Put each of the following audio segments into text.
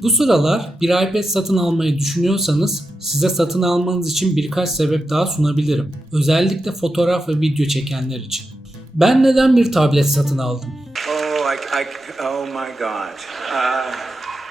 Bu sıralar bir iPad satın almayı düşünüyorsanız size satın almanız için birkaç sebep daha sunabilirim. Özellikle fotoğraf ve video çekenler için. Ben neden bir tablet satın aldım? Oh, I, I, oh my God. Uh,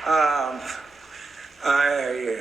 um, I,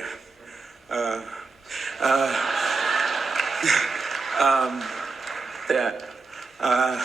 uh, uh, um, that, uh,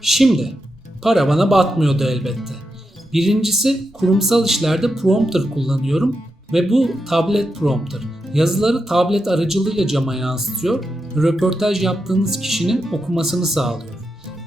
Şimdi para bana batmıyordu elbette. Birincisi kurumsal işlerde prompter kullanıyorum ve bu tablet prompter. Yazıları tablet aracılığıyla cama yansıtıyor röportaj yaptığınız kişinin okumasını sağlıyor.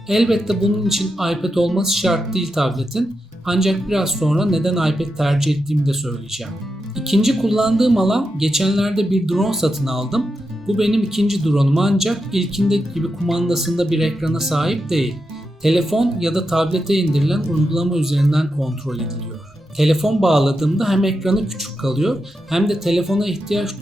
Elbette bunun için iPad olması şart değil tabletin ancak biraz sonra neden iPad tercih ettiğimi de söyleyeceğim. İkinci kullandığım alan geçenlerde bir drone satın aldım. Bu benim ikinci drone'um ancak ilkindeki gibi kumandasında bir ekrana sahip değil. Telefon ya da tablete indirilen uygulama üzerinden kontrol ediliyor. Telefon bağladığımda hem ekranı küçük kalıyor hem de telefona ihtiyaç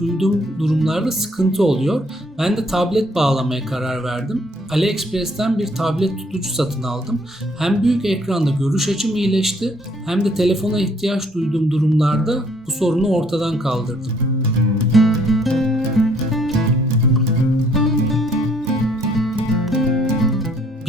duyduğum durumlarda sıkıntı oluyor. Ben de tablet bağlamaya karar verdim. AliExpress'ten bir tablet tutucu satın aldım. Hem büyük ekranda görüş açım iyileşti hem de telefona ihtiyaç duyduğum durumlarda bu sorunu ortadan kaldırdım.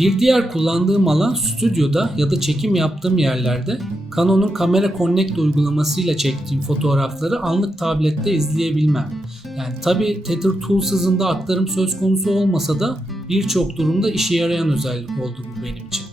Bir diğer kullandığım alan stüdyoda ya da çekim yaptığım yerlerde Canon'un Camera Connect uygulamasıyla çektiğim fotoğrafları anlık tablette izleyebilmem. Yani tabi Tether Tools hızında aktarım söz konusu olmasa da birçok durumda işe yarayan özellik oldu bu benim için.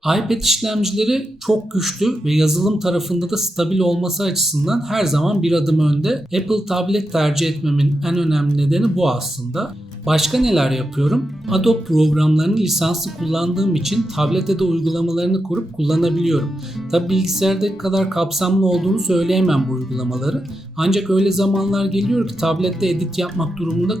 iPad işlemcileri çok güçlü ve yazılım tarafında da stabil olması açısından her zaman bir adım önde. Apple tablet tercih etmemin en önemli nedeni bu aslında. Başka neler yapıyorum? Adobe programlarını lisanslı kullandığım için tablete de uygulamalarını kurup kullanabiliyorum. Tabi bilgisayardaki kadar kapsamlı olduğunu söyleyemem bu uygulamaları. Ancak öyle zamanlar geliyor ki tablette edit yapmak durumunda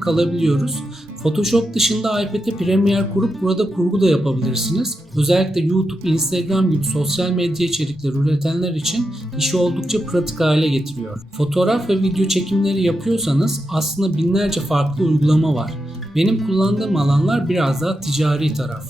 kalabiliyoruz. Photoshop dışında iPad'e Premiere kurup burada kurgu da yapabilirsiniz. Özellikle YouTube, Instagram gibi sosyal medya içerikleri üretenler için işi oldukça pratik hale getiriyor. Fotoğraf ve video çekimleri yapıyorsanız aslında binlerce farklı uygulama var. Benim kullandığım alanlar biraz daha ticari taraf.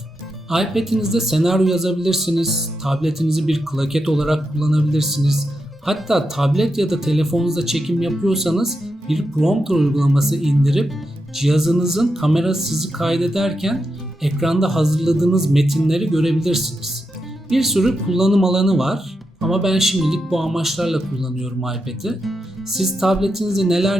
iPad'inizde senaryo yazabilirsiniz, tabletinizi bir klaket olarak kullanabilirsiniz. Hatta tablet ya da telefonunuzda çekim yapıyorsanız bir prompter uygulaması indirip cihazınızın kamerası sizi kaydederken ekranda hazırladığınız metinleri görebilirsiniz. Bir sürü kullanım alanı var ama ben şimdilik bu amaçlarla kullanıyorum iPad'i. Siz tabletinizde neler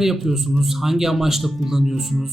yapıyorsunuz, hangi amaçla kullanıyorsunuz,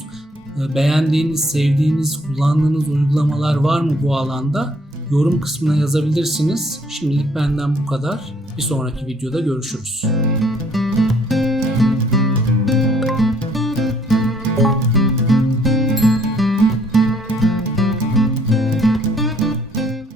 beğendiğiniz, sevdiğiniz, kullandığınız uygulamalar var mı bu alanda? Yorum kısmına yazabilirsiniz. Şimdilik benden bu kadar. Bir sonraki videoda görüşürüz.